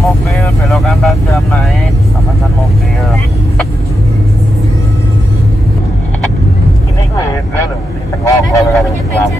mobil, belokan tajam naik, papasan mobil. Ini gue ya, loh, di tengah kalau ada Islam.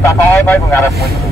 Tak tahu apa itu ngarepmu itu.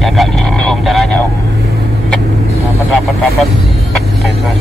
Ya nggak gitu om caranya om. Rapat rapat rapat. Bebas.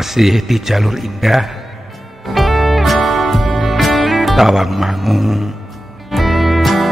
masih di jalur indah Tawang Mangu.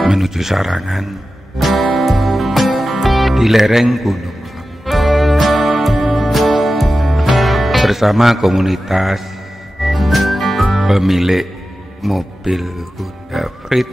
Menuju Sarangan. Di lereng Gunung bersama komunitas pemilik mobil Honda Freed.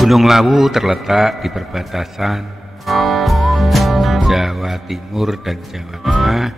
Gunung Lawu terletak di perbatasan Timur dan Jawa Tengah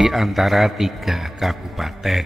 di antara tiga kabupaten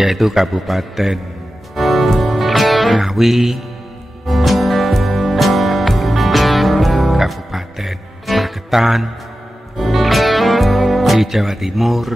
yaitu Kabupaten Ngawi, Kabupaten Magetan di Jawa Timur,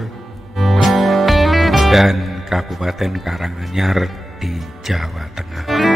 dan Kabupaten Karanganyar di Jawa Tengah.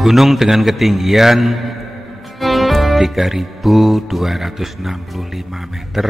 Gunung dengan ketinggian 3265 meter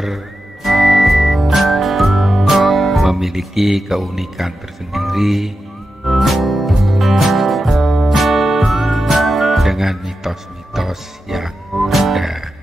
memiliki keunikan tersendiri dengan mitos-mitos yang ada.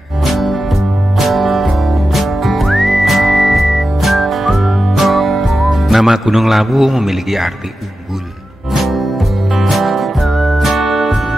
Nama Gunung Lawu memiliki arti unggul.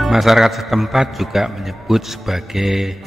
Masyarakat setempat juga menyebut sebagai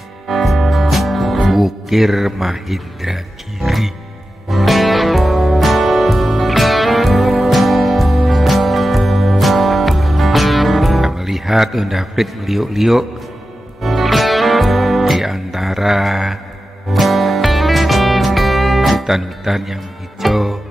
Wukir Mahindra Giri. Kita melihat Honda Freed meliuk-liuk di antara hutan-hutan yang hijau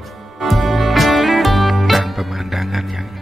dan pemandangan yang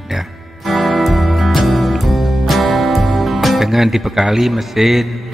Dengan dibekali mesin.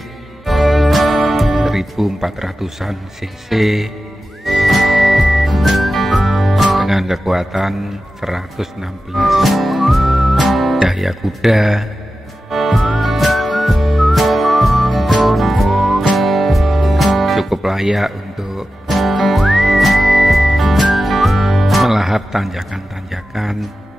1400-an cc. Dengan kekuatan 116 daya kuda. Cukup layak untuk melahap tanjakan-tanjakan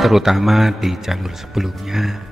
terutama di jalur sebelumnya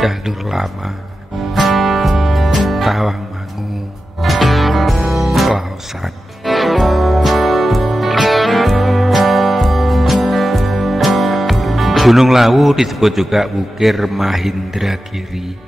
jalur lama Tawang Mangu Pelausan Gunung Lawu disebut juga Bukir Mahindragiri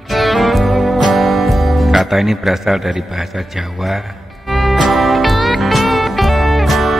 Kata ini berasal dari bahasa Jawa.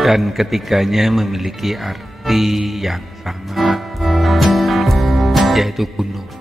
Dan ketiganya memiliki arti yang sama yaitu gunung.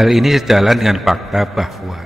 Hal ini sejalan dengan fakta bahwa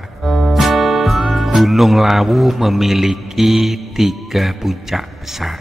Gunung Lawu memiliki tiga puncak besar.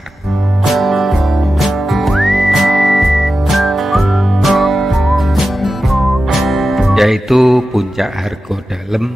Yaitu Puncak Hargo Dalem,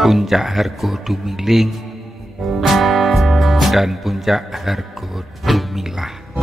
Puncak Hargo Dumiling, dan Puncak Hargo Dumilah.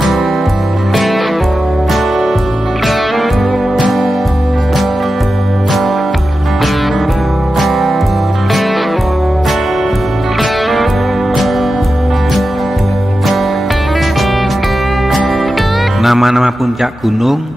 Nama-nama puncak gunung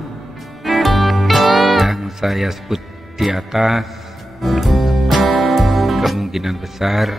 yang saya sebut di atas kemungkinan besar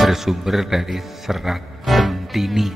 bersumber dari serat Pentini.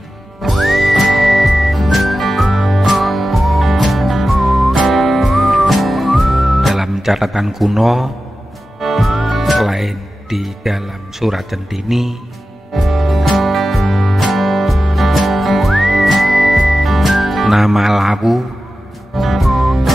catatan kuno, selain di dalam surat centini, nama Lawu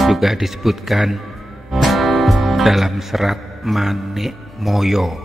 juga disebutkan dalam serat Manik Moyo.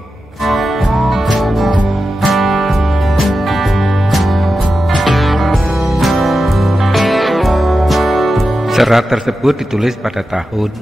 Serat tersebut ditulis pada tahun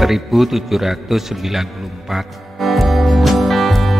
1794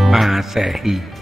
Masehi.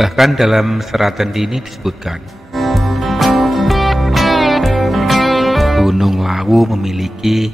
Bahkan dalam seratan ini disebutkan Gunung Lawu memiliki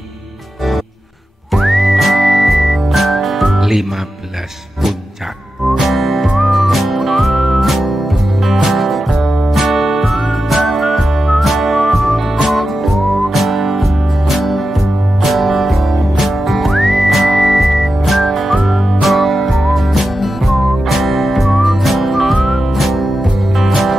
15 puncak.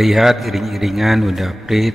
Melihat iring-iringan Bunda Prit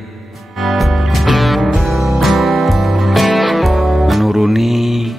menuruni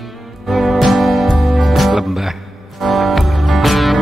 lembah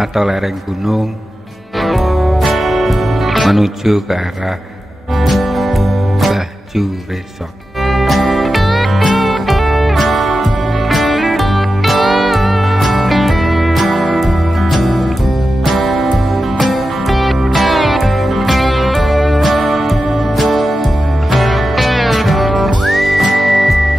atau lereng gunung menuju ke arah Baju Resort.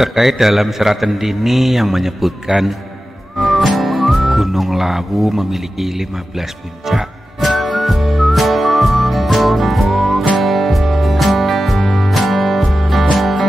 Terkait dalam serat tendini yang menyebutkan Gunung Lawu memiliki 15 puncak.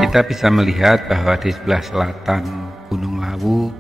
Kita bisa melihat bahwa di sebelah selatan Gunung Lawu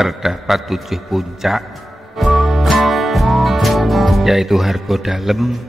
terdapat tujuh puncak yaitu Hargo Dalem,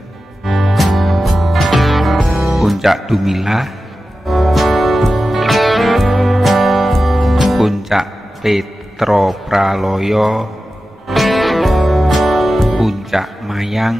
Puncak Dumila, Puncak Petro Praloyo, Puncak Mayang,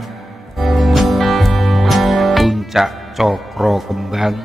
Puncak Cokro Kembang,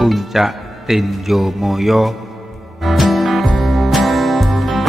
Puncak Tenjo Moyo,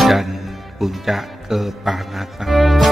dan Puncak Kepanasan.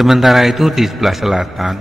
Sementara itu di sebelah selatan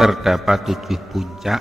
terdapat tujuh puncak.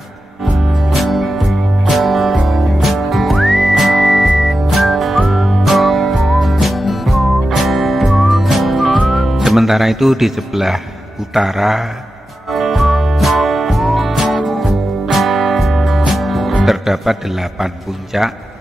Sementara itu di sebelah utara terdapat delapan puncak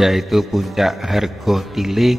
yaitu puncak Hargo Tilik,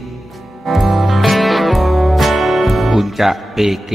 puncak PK,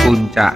puncak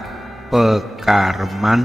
Pekarman,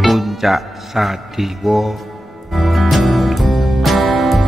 puncak Sadiwo,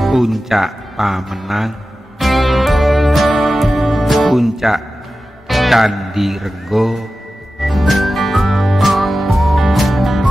puncak Pamenang, puncak Candi Renggo,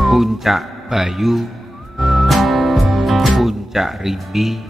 puncak Bayu, puncak Rimbi,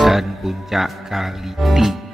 dan puncak Kaliti.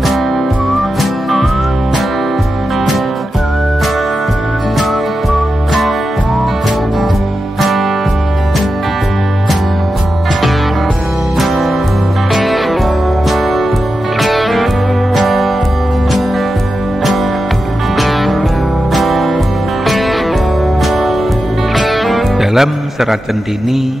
Serat centini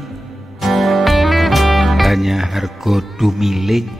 hanya Hargo Dumiling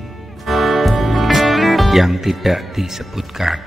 yang tidak disebutkan.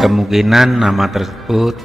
Kemungkinan nama tersebut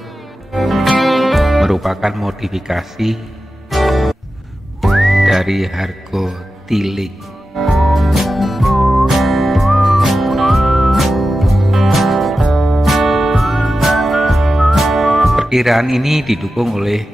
merupakan modifikasi dari Hargo Tiling. Perkiraan ini didukung oleh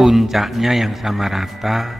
puncaknya yang sama rata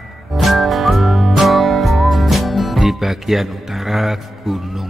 di bagian utara Gunung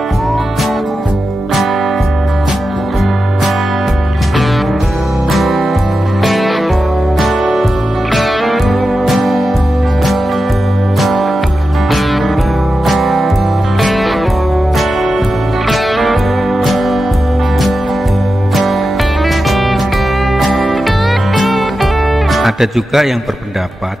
Ada juga yang berpendapat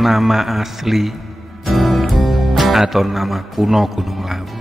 nama asli atau nama kuno Gunung Lawu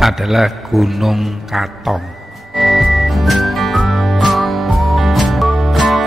adalah Gunung Katong.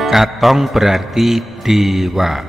Katong berarti dewa.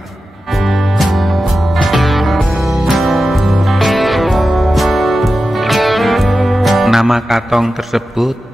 Nama Katong tersebut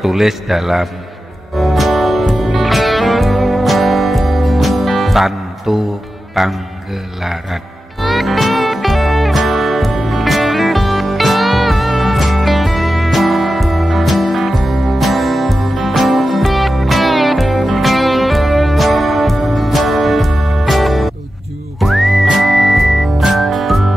tertulis dalam Tantu Panggelaran.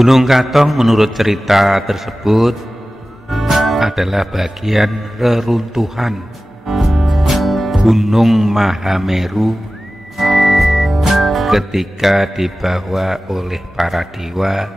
Gunung Katong menurut cerita tersebut adalah bagian reruntuhan Gunung Mahameru ketika dibawa oleh para dewa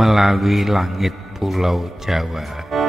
melalui langit Pulau Jawa.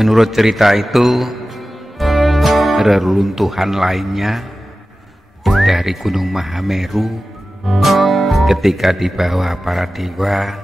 Menurut cerita itu, reruntuhan lainnya dari Gunung Mahameru ketika dibawa para dewa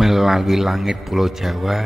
melalui langit Pulau Jawa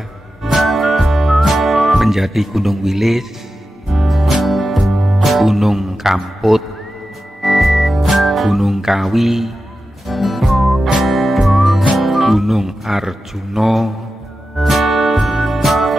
menjadi Gunung Wilis, Gunung Kamput, Gunung Kawi, Gunung Arjuno,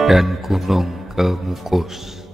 dan Gunung Kemukus.